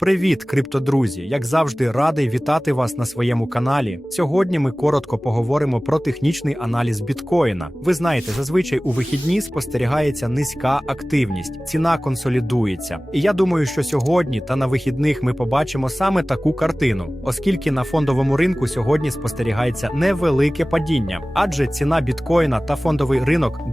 Привіт, криптодрузі! Як завжди, радий вітати вас на своєму каналі. Сьогодні ми коротко поговоримо про технічний аналіз біткоїна. Ви знаєте, зазвичай у вихідні спостерігається низька активність, ціна консолідується. І я думаю, що сьогодні та на вихідних ми побачимо саме таку картину, оскільки на фондовому ринку сьогодні спостерігається невелике падіння, адже ціна біткоїна та фондовий ринок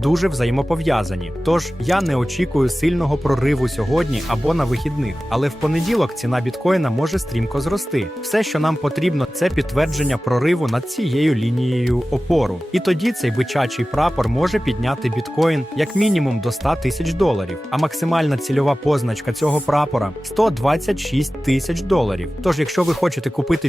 дуже взаємопов'язані. Тож я не очікую сильного прориву сьогодні або на вихідних, але в понеділок ціна біткоїна може стрімко зрости. Все, що нам потрібно, це підтвердження прориву над цією лінією опору. І тоді цей бичачий прапор може підняти біткоін як мінімум до 100 тисяч доларів. А максимальна цільова позначка цього прапора 126 тисяч доларів. Тож, якщо ви хочете купити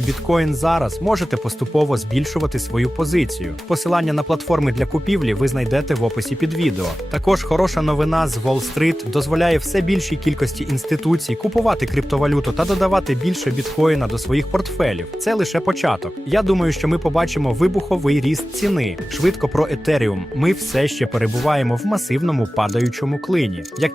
біткоін зараз, можете поступово збільшувати свою позицію. Посилання на платформи для купівлі ви знайдете в описі під відео. Також хороша новина з Уолл-стріт дозволяє все більшій кількості інституцій купувати криптовалюту та додавати більше біткоїна до своїх портфелів. Це лише початок. Я думаю, що ми побачимо вибуховий ріст ціни. Швидко про Етеріум. Ми все ще перебуваємо в масивному падаючому клині. Як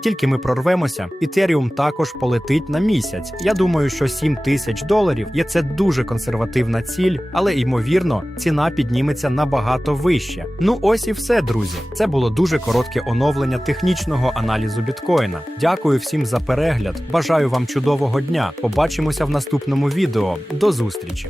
тільки ми прорвемося, Етеріум також полетить на місяць. Я думаю, що 7 тисяч доларів є це дуже консервативна ціль, але ймовірно, ціна підніметься набагато вище. Ну ось і все, друзі. Це було дуже коротке оновлення технічного аналізу біткоїна. Дякую всім за перегляд. Бажаю вам чудового дня. Побачимося в наступному відео. До зустрічі!